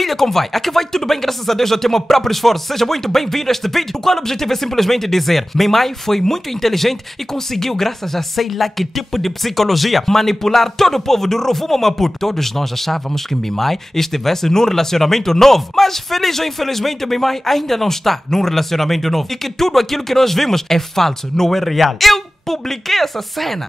Família, como vai? Aqui vai tudo bem, graças a Deus, eu tenho meu próprio esforço. Seja muito bem-vindo a este vídeo, o qual o objetivo é simplesmente dizer Meimai foi muito inteligente e conseguiu, graças a sei lá que tipo de psicologia, manipular todo o povo do Rovumo Maputo. Todos nós achávamos que Meimai estivesse num relacionamento novo. Mas, feliz ou infelizmente, Meimai ainda não está num relacionamento novo. E que tudo aquilo que nós vimos é falso, não é real. Eu publiquei essa cena.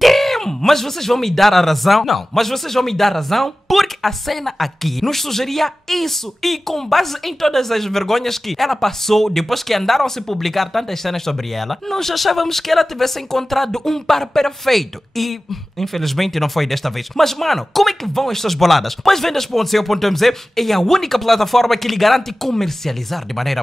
Damn! Mas vocês vão me dar a razão? Não, mas vocês vão me dar a razão porque a cena aqui nos sugeria isso. E com base em todas as vergonhas que ela passou depois que andaram a se publicar tantas cenas sobre ela, nós achávamos que ela tivesse encontrado um par perfeito. E infelizmente não foi desta vez. Mas mano, como é que vão estas boladas? Pois vendas.co.mz é a única plataforma que lhe garante comercializar de maneira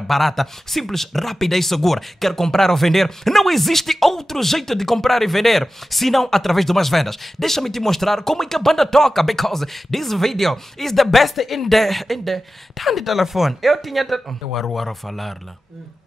barata, simples, rápida e segura. Quer comprar ou vender? Não existe outro jeito de comprar e vender, senão através de umas vendas. Deixa-me te mostrar como é que a banda toca, because this video is the best in the... in the... Tá de telefone. Eu tinha... Te... Eu aruaro falar lá.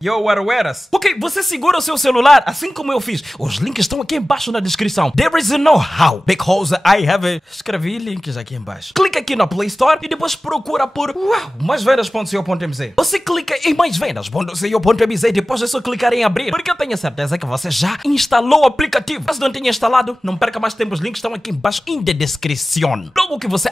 Yo, Arueras. Ok, você segura o seu celular, assim como eu fiz. Os links estão aqui embaixo na descrição. There is a know-how, because I have a... Escrevi links aqui embaixo. Clica aqui na Play Store e depois procura por... Uau, maisvendas.co.mz Você clica em maisvendas.co.mz e depois é só clicar em abrir, porque eu tenho certeza que você já instalou o aplicativo. Caso não tenha instalado, não perca mais tempo, os links estão aqui embaixo em descrição. Logo que você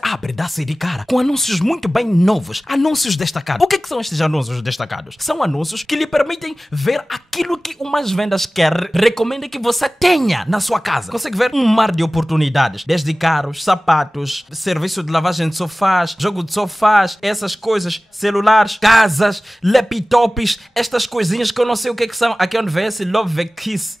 abre, dá-se de cara com anúncios muito bem novos, anúncios destacados. O que, que são estes anúncios destacados? São anúncios que lhe permitem ver aquilo que umas vendas quer recomenda que você tenha na sua casa. Consegue ver um mar de oportunidades, desde carros, sapatos, serviço de lavagem de sofás, jogo de sofás, essas coisas, celulares, casas, laptops, estas coisinhas que eu não sei o que, que são. Aqui onde vê esse Love Kiss,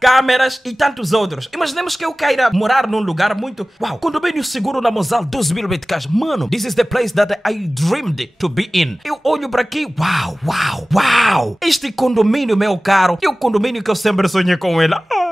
câmeras e tantos outros. Imaginemos que eu queira morar num lugar muito. Uau, condomínio seguro na Mosal 12 mil BTKs. Mano, this is the place that I dreamed to be in. Eu olho para aqui, uau, uau, uau. Este condomínio, meu caro, é o condomínio que eu sempre sonhei com ele. Deus.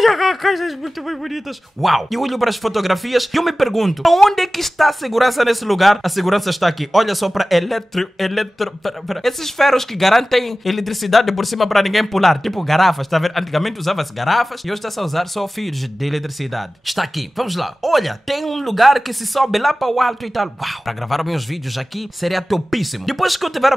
Com coisas muito bem bonitas. Uau! Eu olho para as fotografias e eu me pergunto: onde é que está a segurança nesse lugar? A segurança está aqui. Olha só para eletro. eletro. Esses ferros que garantem eletricidade por cima para ninguém pular. Tipo garrafas, tá vendo? Antigamente usava-se garrafas e hoje está-se a usar só fios de eletricidade. Está aqui. Vamos lá. Olha, tem um lugar que se sobe lá para o alto e tal. Uau! Para gravar meus vídeos aqui seria topíssimo. Depois que eu tiver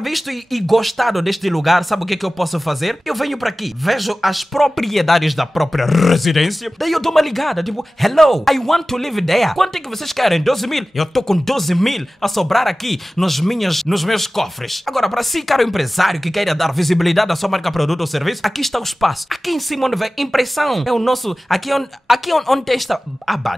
visto e, e gostado deste lugar, sabe o que, é que eu posso fazer? Eu venho para aqui, vejo as propriedades da própria residência. Daí eu dou uma ligada, tipo, hello, I want to live there. Quanto é que vocês querem? 12 mil? Eu tô com 12 mil a sobrar aqui nos, minhas, nos meus cofres. Agora, para si, caro empresário que queira dar visibilidade à sua marca, produto ou serviço, aqui está o espaço. Aqui em cima onde vem impressão. É o nosso, aqui onde, aqui onde, tem esta aba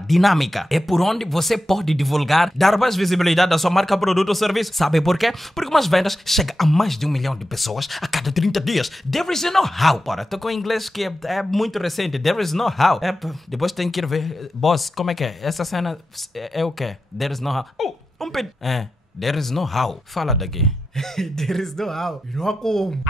dinâmica. É por onde você pode divulgar, dar mais visibilidade à sua marca, produto ou serviço. Sabe por quê? Porque umas vendas chegam a mais de um milhão de pessoas a cada 30 dias. There is no how. Bora, tô com inglês que é, é muito recente. There is no how. É, depois tem que ir ver. Boss, como é que é? Essa cena é, é o quê? There is no how. Oh, um pedido. É. There is no how. Fala daqui. There is no how. Não há como.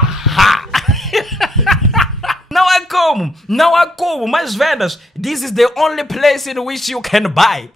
Não há como, não há como, mas vendas, this is the only place in which you can buy.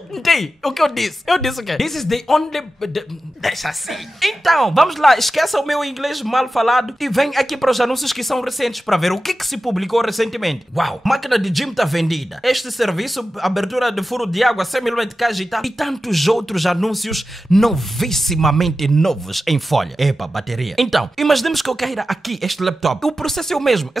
Entendi o que eu disse. Eu disse o quê? This is the only. The... Deixa assim. Então, vamos lá. Esqueça o meu inglês mal falado e vem aqui para os anúncios que são recentes para ver o que, que se publicou recentemente. Uau! Máquina de gym está vendida. Este serviço, abertura de furo de água, 100 mil meticais e tal. E tantos outros anúncios novissimamente novos em folha. Epa, bateria. Então, imaginemos que eu queira aqui este laptop. O processo é o mesmo. É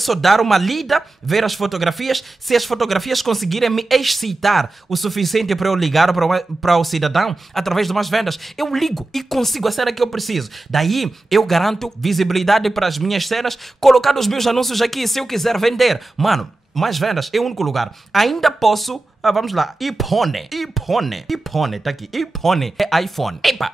só dar uma lida, ver as fotografias. Se as fotografias conseguirem me excitar o suficiente para eu ligar para o, cidadão através de umas vendas. Eu ligo e consigo a cena que eu preciso. Daí eu garanto visibilidade para as minhas cenas, colocar os meus anúncios aqui se eu quiser vender. Mano, mais vendas é o único lugar. Ainda posso ah, vamos lá. iPhone. iPhone. iPhone. Tá aqui. iPhone. É iPhone. Epa,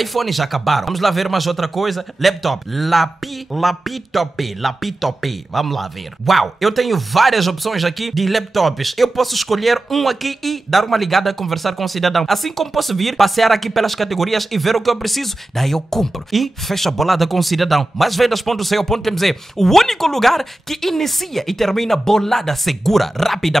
iPhone já acabaram. Vamos lá ver mais outra coisa. Laptop. Lapi. Laptop. Laptop. Vamos lá ver. Uau. Eu tenho várias opções aqui de laptops. Eu posso escolher um aqui e dar uma ligada, conversar com o cidadão. Assim como posso vir, passear aqui pelas categorias e ver o que eu preciso. Daí eu compro. E fecho a bolada com o cidadão. Mais vendas.co.mz. O único lugar que inicia e termina bolada segura, rápida,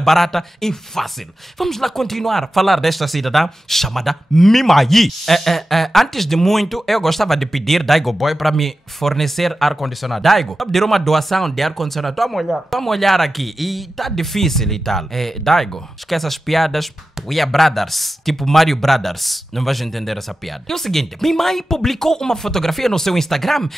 barata e fácil. Vamos vamos lá continuar a falar desta cidadã chamada Mimayi. É, é, é, antes de muito, eu gostava de pedir Daigo Boy para me fornecer ar-condicionado. Daigo, pedir uma doação de ar-condicionado. Vamos olhar. Vamos olhar aqui. E tá difícil e tal. É, Daigo, esquece as piadas. We are brothers. Tipo Mario Brothers. Não vais entender essa piada. E o seguinte, Mimai publicou uma fotografia no seu Instagram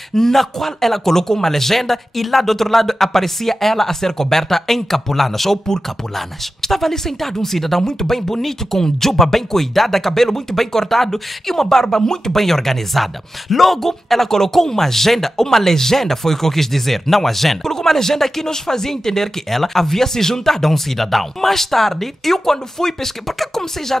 na qual ela colocou uma legenda e lá do outro lado aparecia ela a ser coberta em capulanas ou por capulanas. Estava ali sentado um cidadão muito bem bonito, com juba bem cuidada, cabelo muito bem cortado e uma barba muito bem organizada. Logo, ela colocou uma agenda, uma legenda, foi o que eu quis dizer, não agenda. Colocou uma legenda que nos fazia entender que ela havia se juntado a um cidadão. Mais tarde, eu quando fui pesquisar, porque comecei já a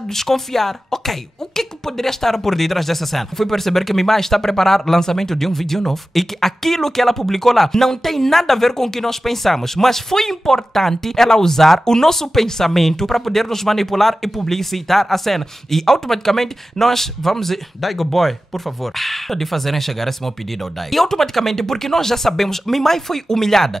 desconfiar. Ok, o que poderia estar por detrás dessa cena? Fui perceber que minha mãe está a preparar o lançamento de um vídeo novo e que aquilo que ela publicou lá não tem nada a ver com o que nós pensamos, mas foi importante ela usar o nosso pensamento para poder nos manipular e publicitar a cena. E automaticamente nós vamos. Daigo Boy, por favor, de fazerem chegar esse meu pedido ao Daigo. E automaticamente, porque nós já sabemos, Mimai foi humilhada.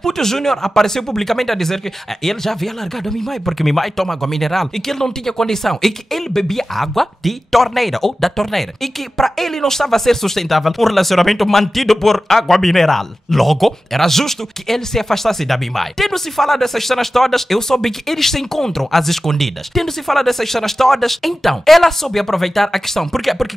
Puto Júnior apareceu publicamente a dizer que eh, ele já havia largado a Mimai porque Mimai toma água mineral e que ele não tinha condição e que ele bebia água de torneira ou da torneira e que para ele não estava a ser sustentável um relacionamento mantido por água mineral. Logo, era justo que ele se afastasse da Mimai. Tendo-se falado dessas cenas todas, eu soube que eles se encontram às escondidas. Tendo-se falado dessas cenas todas, então, ela soube aproveitar a questão. Por quê? Porque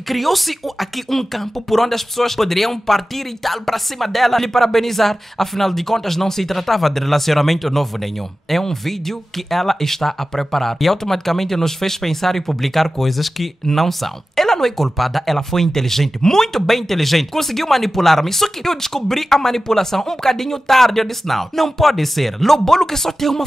criou-se aqui um campo por onde as pessoas poderiam partir e tal para cima dela lhe parabenizar. Afinal de contas, não se tratava de relacionamento novo nenhum. É um vídeo que ela está a preparar e automaticamente nos fez pensar e publicar coisas que não são. Ela não é culpada, ela foi inteligente, muito bem inteligente. Conseguiu manipular-me. Só que eu descobri a manipulação um bocadinho tarde. Eu disse: não, não pode ser. Lobolo que só tem uma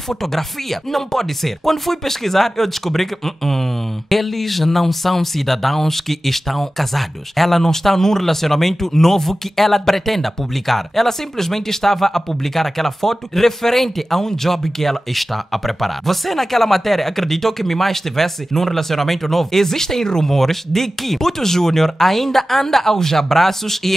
fotografia. Não pode ser. Quando fui pesquisar, eu descobri que. "Hum, eles não são cidadãos que estão casados. Ela não está num relacionamento novo que ela pretenda publicar. Ela simplesmente estava a publicar aquela foto referente a um job que ela está a preparar. Você, naquela matéria, acreditou que Mimai estivesse num relacionamento novo? Existem rumores de que Puto Júnior ainda anda aos abraços e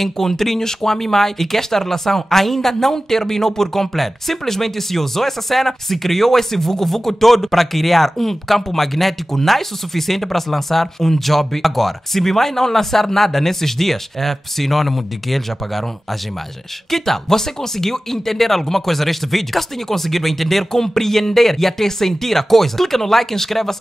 encontrinhos com a Mimai e que esta relação ainda não terminou por completo. Simplesmente se usou essa cena, se criou esse vucu-vucu todo para criar um campo magnético nice o suficiente para se lançar um job agora. Se Mimai não lançar nada nesses dias, é sinônimo de que eles já pagaram as imagens. Que tal? Você conseguiu entender alguma coisa deste vídeo? Caso tenha conseguido entender, compreender e até sentir a coisa, clica no like, inscreva-se,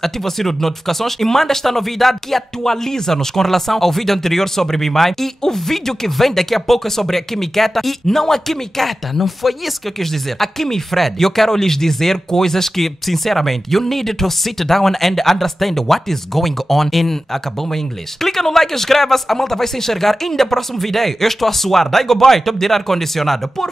ativa o sino de notificações e manda esta novidade que atualiza-nos com relação ao vídeo anterior sobre Mimai. E o vídeo que vem daqui a pouco é sobre a Kimiketa e não a Kimiketa, não foi isso que eu quis dizer. A Kimi Fred. Eu quero lhes dizer coisas que, sinceramente, you need to sit down and understand what is going on in. Meu inglês. Clica no like, inscreva-se, a malta vai se enxergar em the próximo vídeo. Eu estou a suar. Daigo Boy, estou a pedir ar-condicionado, por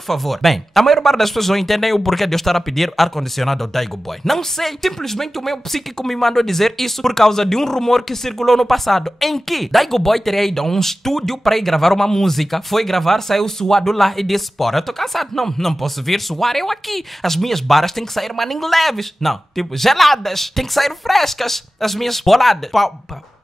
favor. Bem, a maior parte das pessoas não entendem o porquê de eu estar a pedir ar-condicionado ao Daigo Boy. Não sei, simplesmente o meu psíquico me mandou dizer isso por causa de um rumor que circulou no passado, em que Daigo Boy teria ido a um estúdio para ir gravar uma música, foi gravar, saiu suado lá e disse: Porra, eu tô cansado, não, não posso vir suar eu aqui. As minhas barras têm que sair, maninho, leves. Não, tipo, geladas, tem que sair frescas. As minhas boladas. Pau,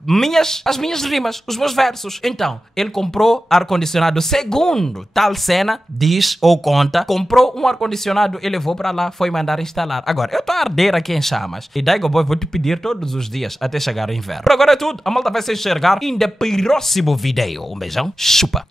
minhas, as minhas rimas, os meus versos. Então, ele comprou ar-condicionado. Segundo tal cena, diz ou conta, comprou um ar-condicionado e levou para lá, foi mandar instalar. Agora, eu tô a arder aqui em chamas. E Daigo Boy, vou te pedir todos os dias até chegar o inverno. Por agora é tudo. A malta vai se enxergar the próximo vídeo. Um beijão. Chupa.